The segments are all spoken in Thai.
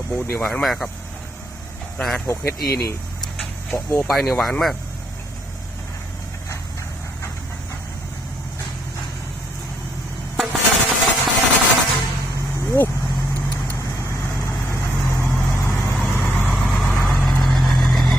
สบู่นี่หวานมากครับรหัส 6HE นี่เกาะโบไปเนี่ยหวานมากโอ้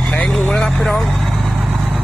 แทงหูแล้วครับพี่น้อง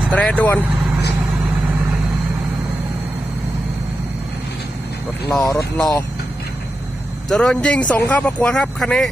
เตรด่วนรถรอรถรอเจริญยิ่งส่งเข้าประกวดครับคันนี้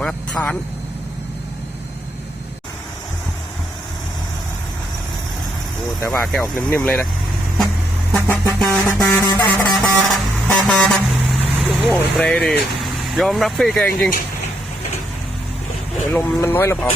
มาฐานโอ้แต่ว่าแกออกนิ่มๆเลยนะโอ้โหเตรดิยอมรับพี่แกจริงลมมันน้อยหรือเปล่า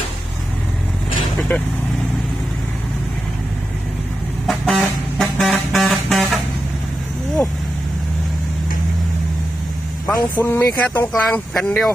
บังฝุ่นมีแค่ตรงกลางแผ่นเดียว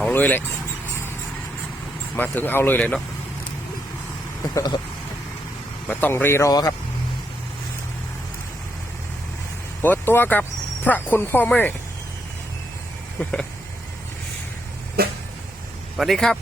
เอาเลยเลย มาถึงเอาเลยเลยเนาะมาต้องรีรอครับ เปิดตัวกับพระคุณพ่อแม่ สวัสดีครับ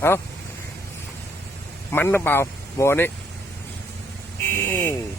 เอามันหรือเปล่าบ่อนี้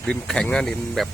ดินแข็งนะดินแบบ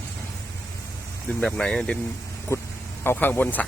ดินแบบไหนดินขุดเอาข้างบนสระ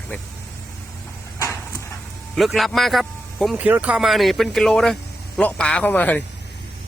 ลึกลับมากครับ ผมขี่รถเข้ามานี่เป็นกิโลนะเลาะป่าเข้ามานี่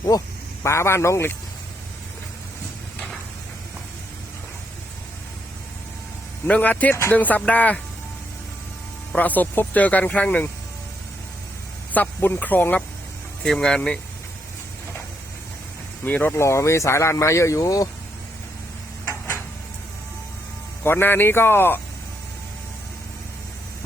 โอ้ป่าบ้านน้องเหล็กหนึ่งอาทิตย์หนึ่งสัปดาห์ ประสบพบเจอกันครั้งหนึ่งซับบุญครองครับทีมงานนี้ มีรถหล่อมีสายลานมาเยอะอยู่ ก่อนหน้านี้ก็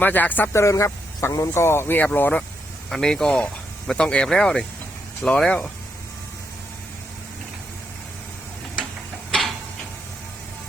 มาจากซับเจริญครับ ฝั่งนู้นก็มีแอบรอเนาะอันนี้ก็ไม่ต้องแอบแล้วดิรอแล้ว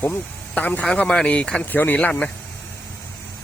ผมตามทางเข้ามานี่คันเขียวนี่ลั่นนะ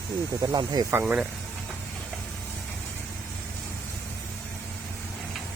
นี่จะจะลั่นให้ฟังไหมเนี่ย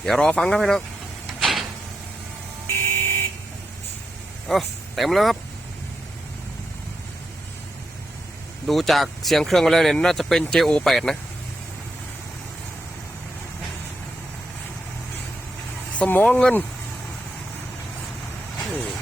เดี๋ยวรอฟังครับพี่น้องเอ๋อเต็มแล้วครับ ดูจากเสียงเครื่องกันแล้วเนี่ยน่าจะเป็น JO8 นะ สมองเงิน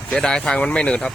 เสียดายทางมันไม่เนินครับ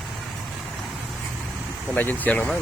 มันได้ยินเสียงหรือมั้ง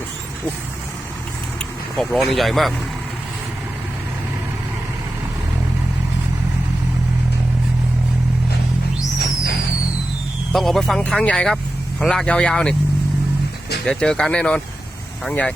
ขอบล้อนี่ใหญ่มากต้องออกไปฟังทางใหญ่ครับทางลากยาวๆนี่ เดี๋ยวเจอกันแน่นอน ทางใหญ่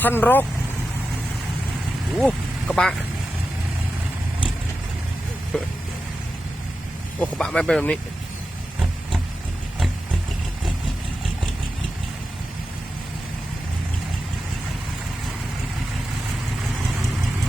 ท่านรกโอ้กระบะ โอ้กระบะไม่เป็นแบบนี้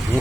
โอ้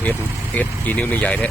เอ็ดเอ็ดกี่นิ้วนี่ใหญ่แท้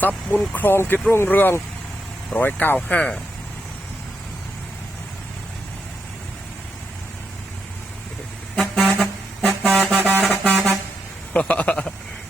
ซับบุญครองกิจรุ่งเรืองร้อยเก้าห้า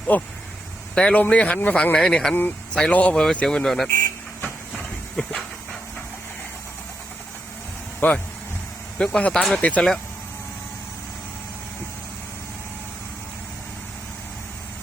โอ้แต่ลมนี่หันมาฝั่งไหนนี่หันใส่ล้อไปเสียงเป็นแบบนั้นเฮ้ยนึกว่าสตาร์ทไม่ติดซะแล้ว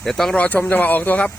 เดี๋ยวต้องรอชมจังหวะออกตัวครับ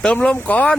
เติมลมก่อน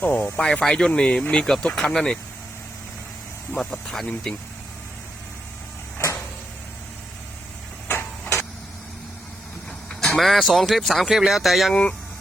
โอ้ ป้ายไฟยนต์นี่มีเกือบทุกคันนะนี่มาตรฐานจริง ๆมาสองคลิปสามคลิปแล้วแต่ยัง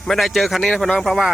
ไม่ได้เจอคันนี้นะพี่น้องเพราะว่า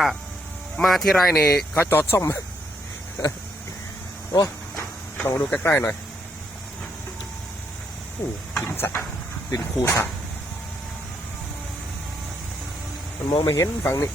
มาที่ไรนี่เขาจอดซ่อมโอ้ต้องดูใกล้ๆหน่อยโอ้ดินสัตว์ดินคูสัตว์มันมองไม่เห็นฝั่งนี้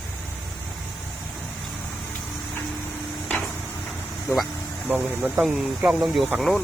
ดูปะมองเห็นมันต้องกล้องต้องอยู่ฝั่งนู้น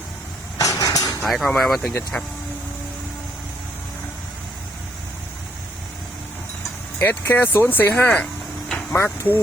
ถ่ายเข้ามามันถึงจะชัด SK 0 4 5 Mark II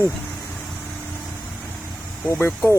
โอเบโก้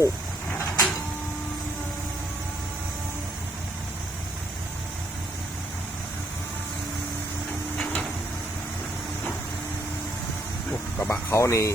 กระบะเขานี่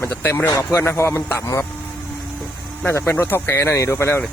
มันจะเต็มเร็วกว่าเพื่อนนะ เพราะว่ามันต่ำครับ น่าจะเป็นรถท่าแก่นะนี่ดูไปแล้วนี่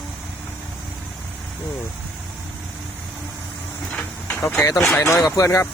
ท่าแก่ต้องใส่น้อยกว่าเพื่อนครับ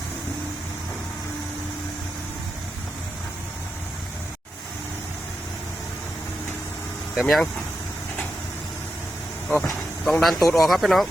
เต็มยัง โอ้ ต้องดันตูดออกครับพี่น้อง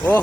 โอ้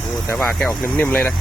โอ้แต่ว่าแกออกนิ่มๆเลยนะ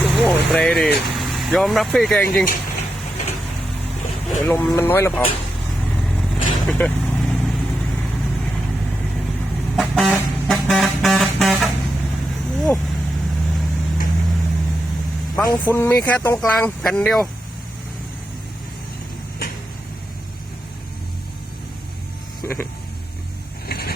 โอ้โหเตรดิยอมรับพี่แกจริงลมมันน้อยหรือเปล่าบังฝุ่นมีแค่ตรงกลางแผ่นเดียวนะ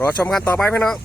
รอชมกันต่อไปพี่น้อง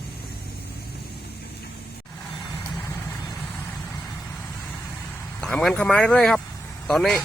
ตามกันเข้ามาเรื่อยๆครับ ตอนนี้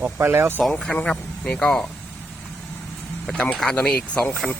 ออกไปแล้วสองคันครับ นี่ก็ ประจำการตอนนี้อีกสองคัน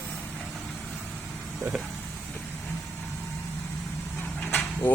โอ้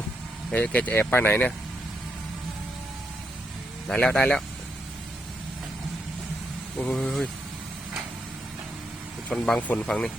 เอ๊ะแกจะแอบไปไหนเนี่ย ได้แล้วได้แล้ว โอ้ย ชนบางฝนฝั่งนี้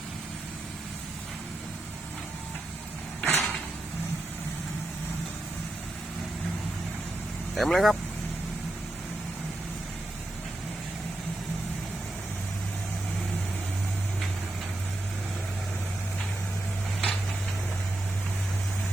เต็มเลยครับ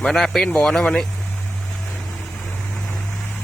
ไม่ได้ปีนบอลนะวันนี้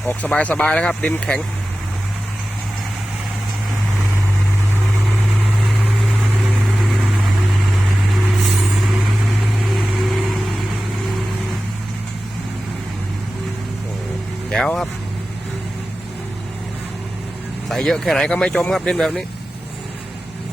ออกสบายๆแล้วครับ ดินแข็ง จ๋วครับ ใส่เยอะแค่ไหนก็ไม่จมครับดินแบบนี้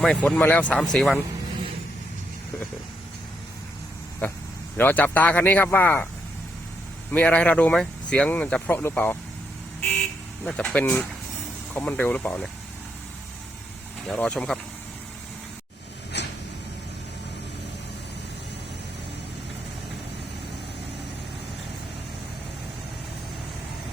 ไม่ฝนมาแล้วสามสี่วันเดี๋ยวเราจับตาคันนี้ครับว่า มีอะไรให้เราดูไหม เสียงจะเพราะหรือเปล่า น่าจะเป็นคอมมันเร็วหรือเปล่าเนี่ย เดี๋ยวรอชมครับ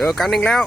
เจอกันอีกแล้ว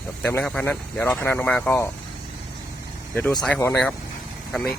เกือบเต็มแล้วครับคันนั้น เดี๋ยวรอคันนั้นออกมาก็ เดี๋ยวดูสายหอนหน่อยครับคันนี้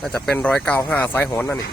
น่าจะเป็นร้อยเก้าห้าสายหอนนั่นนี่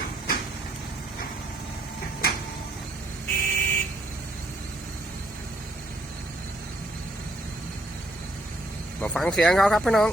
มาฟังเสียงเขาครับพี่น้อง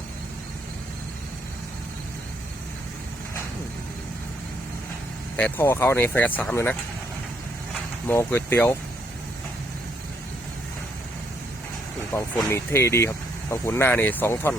แต่ท่อเขาในแฟร์สามเลยนะโมก๋วยเตี๋ยวบางฝุ่นนี่เท่ดีครับบางฝุ่นหน้านี่สองท่อน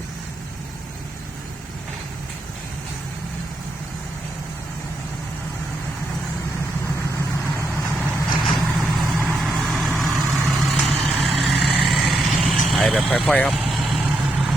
ไปแบบค่อยๆครับ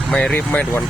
ไม่รีบไม่ด่วน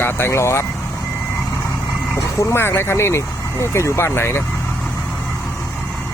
การแต่งล้อครับผมคุ้นมากเลยคันนี้นี่นี่แกอยู่บ้านไหนเนี่ย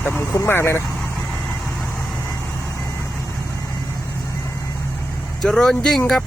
แต่ผมคุ้นมากเลยนะเจริญยิ่งครับ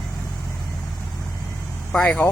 ป้ายเขา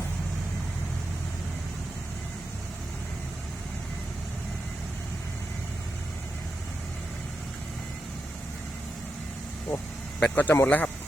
โอ้แบตก็จะหมดแล้วครับ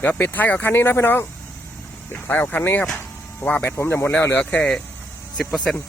เดี๋ยวปิดท้ายกับคันนี้นะพี่น้อง ปิดท้ายกับคันนี้ครับ เพราะว่าแบตผมจะหมดแล้วเหลือแค่สิบเปอร์เซ็นต์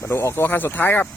มาดูออกตัวคันสุดท้ายครับ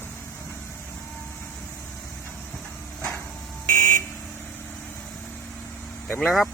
เต็มแล้วครับ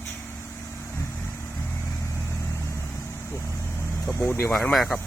สบูนี่หวานมากครับ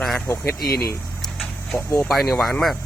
รหัส 6HE นี่เกาะโบไปเนี่ยหวานมาก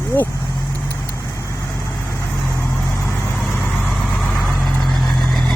โอ้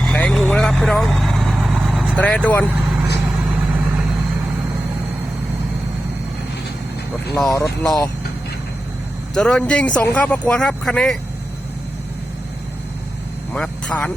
แทงหูนะครับพี่น้องแตร ด่วนรถรอรถรอเจริญยิ่งส่งเข้าประกวดครับคันนี้ มาฐาน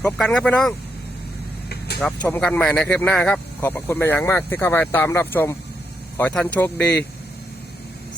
ครบกันครับพี่น้อง รับชมกันใหม่ในคลิปหน้าครับ ขอบพระคุณเป็นอย่างมากที่เข้าไปตามรับชม ขอให้ท่านโชคดี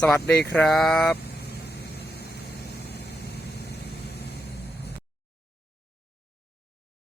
สวัสดีครับ